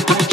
supposed to